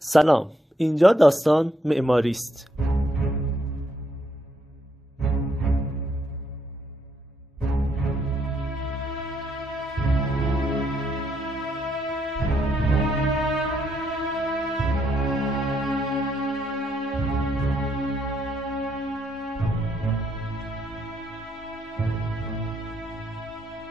سلام اینجا داستان معماری است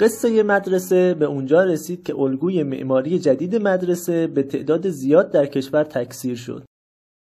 قصه مدرسه به اونجا رسید که الگوی معماری جدید مدرسه به تعداد زیاد در کشور تکثیر شد.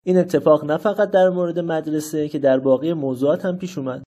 این اتفاق نه فقط در مورد مدرسه که در باقی موضوعات هم پیش اومد.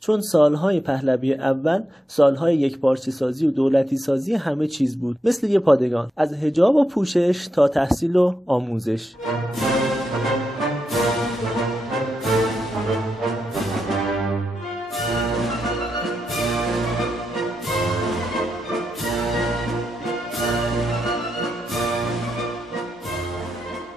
چون سالهای پهلوی اول سالهای یک پارچه سازی و دولتی سازی همه چیز بود مثل یه پادگان از هجاب و پوشش تا تحصیل و آموزش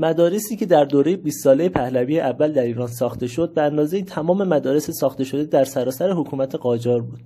مدارسی که در دوره 20 ساله پهلوی اول در ایران ساخته شد به اندازه تمام مدارس ساخته شده در سراسر حکومت قاجار بود.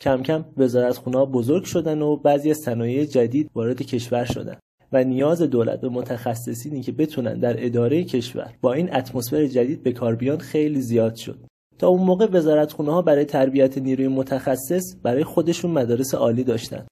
کم کم وزارتخونه بزرگ شدن و بعضی از صنایع جدید وارد کشور شدند و نیاز دولت به متخصصینی که بتونن در اداره کشور با این اتمسفر جدید به کار بیان خیلی زیاد شد. تا اون موقع وزارتخونه ها برای تربیت نیروی متخصص برای خودشون مدارس عالی داشتند.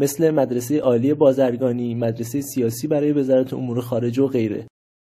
مثل مدرسه عالی بازرگانی، مدرسه سیاسی برای وزارت امور خارجه و غیره.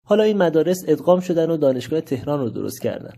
حالا این مدارس ادغام شدن و دانشگاه تهران رو درست کردن.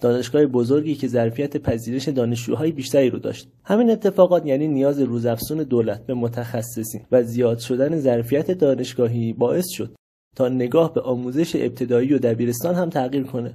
دانشگاه بزرگی که ظرفیت پذیرش دانشجوهای بیشتری رو داشت. همین اتفاقات یعنی نیاز روزافزون دولت به متخصصین و زیاد شدن ظرفیت دانشگاهی باعث شد تا نگاه به آموزش ابتدایی و دبیرستان هم تغییر کنه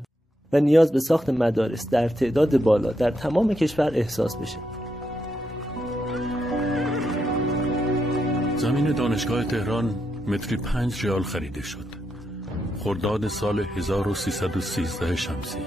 و نیاز به ساخت مدارس در تعداد بالا در تمام کشور احساس بشه. زمین دانشگاه تهران متری پنج ریال خریده شد. خرداد سال 1313 شمسی.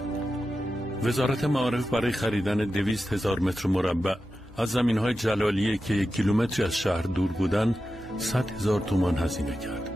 وزارت معارف برای خریدن دویست هزار متر مربع از زمین های جلالیه که یک کیلومتری از شهر دور بودن صد هزار تومان هزینه کرد.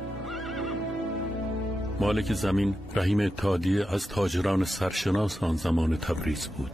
مالک زمین رحیم اتحادیه از تاجران سرشناس آن زمان تبریز بود.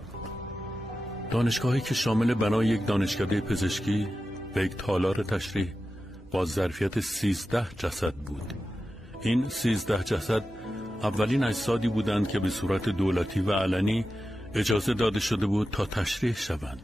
دانشگاهی که شامل بنای یک دانشکده پزشکی و یک تالار تشریح با ظرفیت سیزده جسد بود. این سیزده جسد اولین اجسادی بودند که به صورت دولتی و علنی اجازه داده شده بود تا تشریح شوند.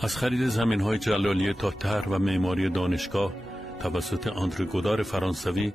از خرید زمین های جلالیه تا تر و معماری دانشگاه توسط آندر گودار فرانسوی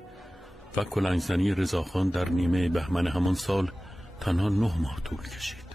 و کلنگزنی رضاخان در نیمه بهمن همان سال تنها نه ماه طول کشید.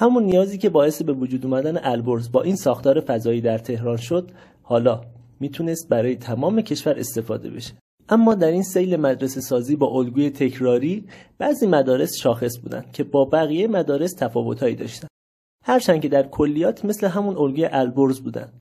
همون نیازی که باعث به وجود اومدن البرز با این ساختار فضایی در تهران شد حالا می‌تونست برای تمام کشور استفاده بشه. اما در این سیل مدرسه سازی با الگوی تکراری بعضی مدارس شاخص بودن که با بقیه مدارس تفاوتهایی داشتن. هرچند که در کلیات مثل همون الگوی البرز بودن.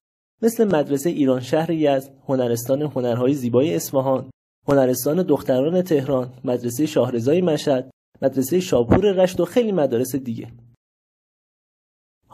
مثل مدرسه ایران شهر یزد هنرستان هنرهای زیبای اصفهان هنرستان دختران تهران مدرسه شاهرضای مشهد مدرسه شاپور رشت و خیلی مدارس دیگه.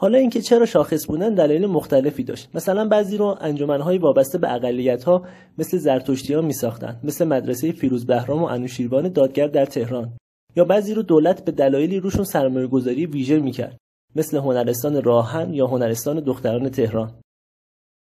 حالا اینکه چرا شاخص بودن دلایل مختلفی داشت. مثلا بعضی رو انجمنهای وابسته به اقلیت ها مثل زرتشتی ها می ساختن مثل مدرسه فیروز بهرام و انوشیروان دادگر در تهران. یا بعضی رو دولت به دلایلی روشون سرمایه گذاری ویژه می‌کرد مثل هنرستان راهن یا هنرستان دختران تهران.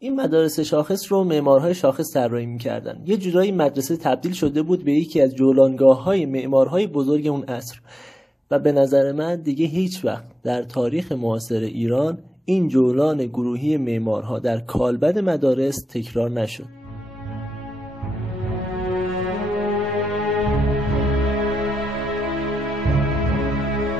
این مدارس شاخص رو معمارهای شاخص طراحی می‌کردن. یه جورایی مدرسه تبدیل شده بود به یکی از جولانگاه های معمارهای بزرگ اون عصر. و به نظر من دیگه هیچ وقت در تاریخ معاصر ایران این جولان گروهی معمارها در کالبد مدارس تکرار نشد.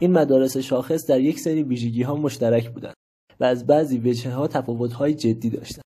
این مدارس شاخص در یک سری ویژگی ها مشترک بودند و از بعضی وجه ها تفاوت های جدی داشتند.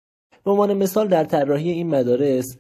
به عنوان مثال در طراحی این مدارس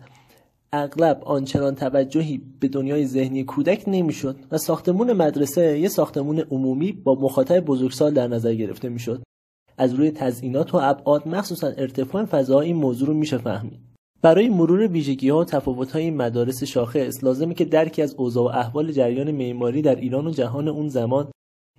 اغلب آنچنان توجهی به دنیای ذهنی کودک نمی‌شد و ساختمون مدرسه یه ساختمون عمومی با مخاطب بزرگسال در نظر گرفته می‌شد. از روی تزئینات و ابعاد مخصوصا ارتفاع فضا این موضوع رو میشه فهمید. برای مرور ویژگی ها و تفاوت های مدارس شاخص لازمه که درکی از اوضاع و احوال جریان معماری در ایران و جهان اون زمان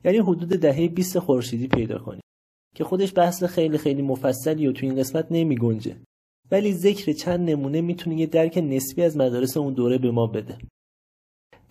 یعنی حدود دهه 20 خورشیدی پیدا کنیم. که خودش بحث خیلی خیلی مفصلی و تو این قسمت نمی گنجه. ولی ذکر چند نمونه می‌تونه یه درک نسبی از مدارس اون دوره به ما بده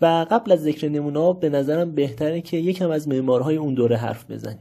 و قبل از ذکر نمونه به نظرم بهتره که یکم از معمارهای اون دوره حرف بزنیم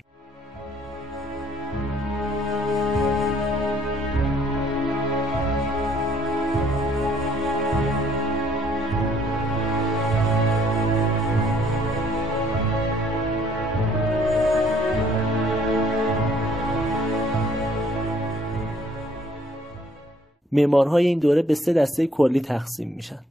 معمارهای این دوره به سه دسته کلی تقسیم میشن.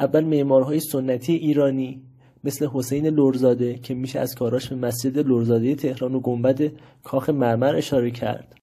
اول معمارهای سنتی ایرانی مثل حسین لورزاده که میشه از کاراش به مسجد لورزاده تهران و گنبد کاخ مرمر اشاره کرد.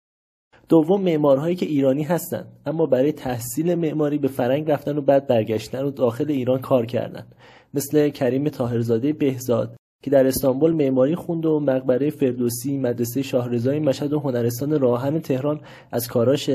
دوم معمارهایی که ایرانی هستند اما برای تحصیل معماری به فرنگ رفتن و بعد برگشتن و داخل ایران کار کردن. مثل کریم تاهرزاده بهزاد که در استانبول معماری خوند و مقبره فردوسی مدرسه شاهرضای مشهد و هنرستان راهن تهران از کاراش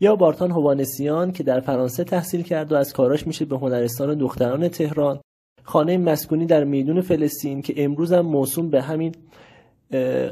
یا بارتان هوانسیان که در فرانسه تحصیل کرد و از کاراش میشه به هنرستان دختران تهران. خانه مسکونی در میدون فلسطین که امروز هم موسوم به همین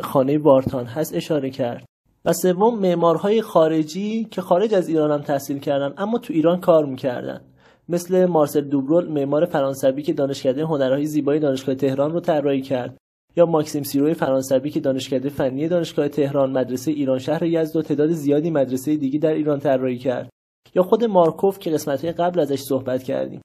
خانه بارتان هست اشاره کرد. و سوم معمارهای خارجی که خارج از ایران هم تحصیل کردن اما تو ایران کار می‌کردن. مثل مارسل دوبرول معمار فرانسوی که دانشکده هنرهای زیبایی دانشگاه تهران رو طراحی کرد. یا ماکسیم سیروی فرانسوی که دانشکده فنی دانشگاه تهران مدرسه ایران شهر یزد و تعداد زیادی مدرسه دیگی در ایران طراحی کرد. یا خود مارکوف که قسمت قبل ازش صحبت کردیم.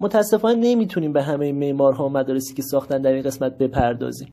متاسفانه نمی‌تونیم به همه معمارها و مدارسی که ساختن در این قسمت بپردازیم.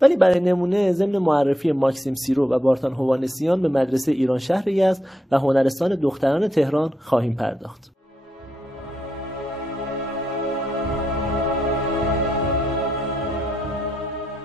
ولی برای نمونه ضمن معرفی ماکسیم سیرو و بارتان هوانسیان به مدرسه ایران شهر یزد و هنرستان دختران تهران خواهیم پرداخت.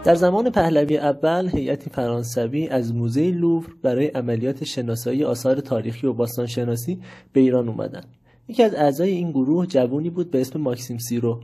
در زمان پهلوی اول هیئتی فرانسوی از موزه لوور برای عملیات شناسایی آثار تاریخی و باستانشناسی به ایران اومدن. یکی از اعضای این گروه جوونی بود به اسم ماکسیم سیرو.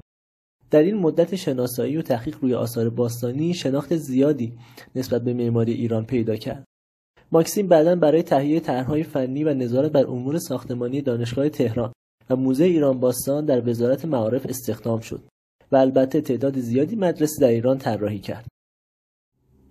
در این مدت شناسایی و تحقیق روی آثار باستانی شناخت زیادی نسبت به معماری ایران پیدا کرد. ماکسیم بعدا برای تهیه طرحهای فنی و نظارت بر امور ساختمانی دانشگاه تهران و موزه ایران باستان در وزارت معارف استخدام شد. و البته تعداد زیادی مدرسه در ایران طراحی کرد.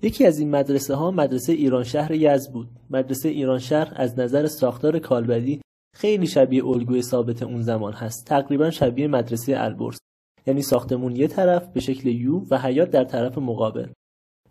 یکی از این مدرسه ها مدرسه ایران شهر یزد بود. مدرسه ایران شهر از نظر ساختار کالبدی خیلی شبیه الگوی ثابت اون زمان هست. تقریبا شبیه مدرسه البرز. یعنی ساختمون یه طرف به شکل یو و حیات در طرف مقابل.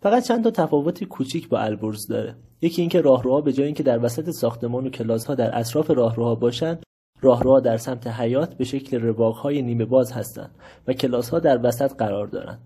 فقط چند تا تفاوت کوچیک با البرز داره. یکی اینکه راهروها به جای اینکه در وسط ساختمان و کلاس ها در اطراف راهروها باشند راهروها در سمت حیات به شکل های نیمه باز هستند و کلاس ها در وسط قرار دارند.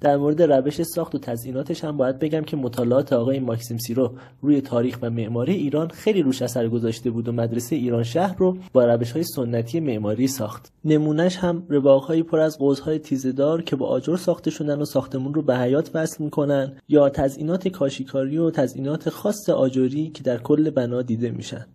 در مورد روش ساخت و تزئیناتش هم باید بگم که مطالعات آقای ماکسیم سیرو روی تاریخ و معماری ایران خیلی روش اثر گذاشته بود و مدرسه ایران شهر رو با روش های سنتی معماری ساخت نمونهش هم رواقهایی پر از قوسهای تیزهدار که با آجر ساخته شدن و ساختمون رو به حیات وصل می‌کنن یا تزئینات کاشیکاری و تزئینات خاص آجری که در کل بنا دیده میشن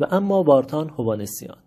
و اما وارتان هوانسیان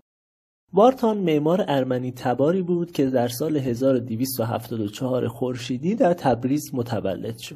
وارتان معمار ارمنی تباری بود که در سال 1274 خورشیدی در تبریز متولد شد.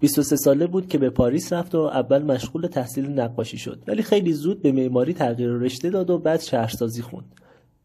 23 ساله بود که به پاریس رفت و اول مشغول تحصیل نقاشی شد ولی خیلی زود به معماری تغییر رشته داد و بعد شهرسازی خوند.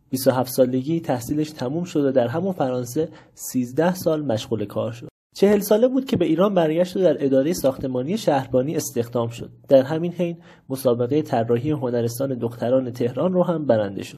27 سالگی تحصیلش تموم شد و در همون فرانسه 13 سال مشغول کار شد. چهل ساله بود که به ایران برگشت و در اداره ساختمانی شهربانی استخدام شد. در همین حین مسابقه طراحی هنرستان دختران تهران رو هم برنده شد.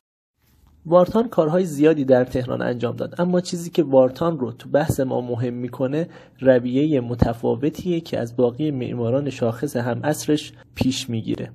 وارتان کارهای زیادی در تهران انجام داد اما چیزی که وارتان رو تو بحث ما مهم می‌کنه رویه متفاوتیه که از باقی معماران شاخص هم اصرش پیش می‌گیره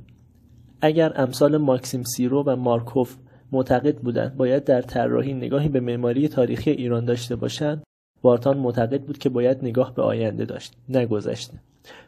اگر امثال ماکسیم سیرو و مارکوف معتقد بودند باید در طراحی نگاهی به معماری تاریخی ایران داشته باشند وارتان معتقد بود که باید نگاه به آینده داشت نه گذشته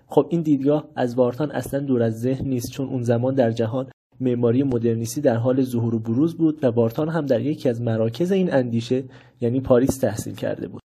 خب این دیدگاه از وارتان اصلا دور از ذهن نیست چون اون زمان در جهان معماری مدرنیستی در حال ظهور و بروز بود و وارتان هم در یکی از مراکز این اندیشه یعنی پاریس تحصیل کرده بود.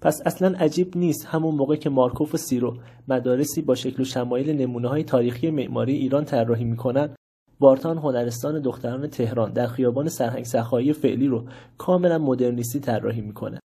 پس اصلا عجیب نیست همون موقع که مارکوف و سیرو مدارسی با شکل و شمایل نمونه های تاریخی معماری ایران طراحی می‌کنند وارتان هنرستان دختران تهران در خیابان سرهنگ سخایی فعلی رو کاملا مدرنیستی طراحی می‌کنه.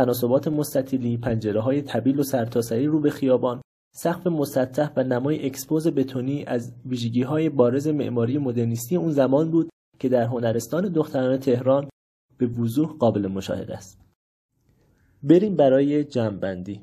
تناسبات مستطیلی، پنجره های طبیل و سرتاسری رو به خیابان، سقف مسطح و نمای اکسپوز بتونی از ویژگی های بارز معماری مدرنیستی اون زمان بود که در هنرستان دختران تهران به وضوح قابل مشاهده است. بریم برای جمعبندی.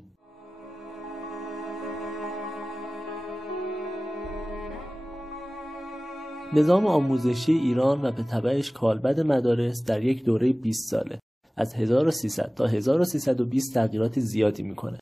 نظام آموزشی ایران و به تبعش کالبد مدارس در یک دوره 20 ساله. از 1300 تا 1320 تغییرات زیادی می‌کنه.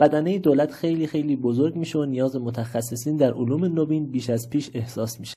بدنه دولت خیلی خیلی بزرگ میشه و نیاز متخصصین در علوم نوین بیش از پیش احساس میشه.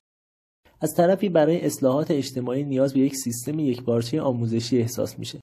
از طرفی برای اصلاحات اجتماعی نیاز به یک سیستم یکپارچه آموزشی احساس میشه.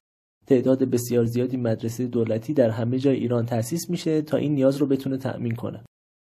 تعداد بسیار زیادی مدرسه دولتی در همه جای ایران تأسیس میشه تا این نیاز رو بتونه تأمین کنه.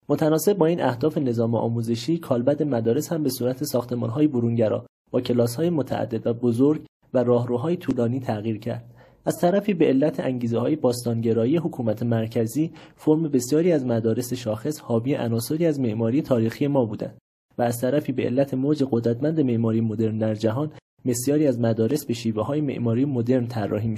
متناسب با این اهداف نظام آموزشی کالبد مدارس هم به صورت ساختمانهای برونگرا با کلاسهای متعدد و بزرگ و راهروهای طولانی تغییر کرد از طرفی به علت انگیزه های باستانگرایی حکومت مرکزی فرم بسیاری از مدارس شاخص حاوی عناصری از معماری تاریخی ما بودند و از طرفی به علت موج قدرتمند معماری مدرن در جهان بسیاری از مدارس به شیوه های معماری مدرن طراحی می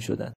شدند.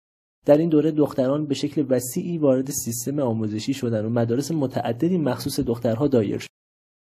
در این دوره دختران به شکل وسیعی وارد سیستم آموزشی شدند و مدارس متعددی مخصوص دخترها دایر شد.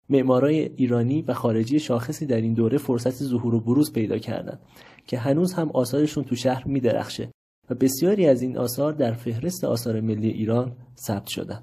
معمارای ایرانی و خارجی شاخصی در این دوره فرصت ظهور و بروز پیدا کردند که هنوز هم آثارشون تو شهر میدرخشه و بسیاری از این آثار در فهرست آثار ملی ایران ثبت شدن.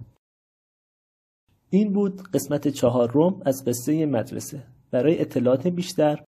این بود قسمت چهار روم از قصه مدرسه. برای اطلاعات بیشتر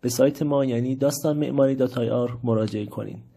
به سایت ما یعنی داستان معماری داتای آر مراجعه کنید.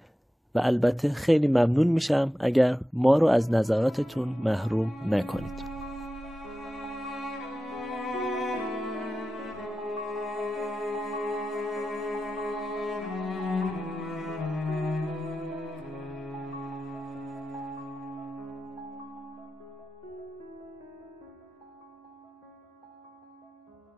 و البته خیلی ممنون میشم اگر ما رو از نظراتتون محروم نکنید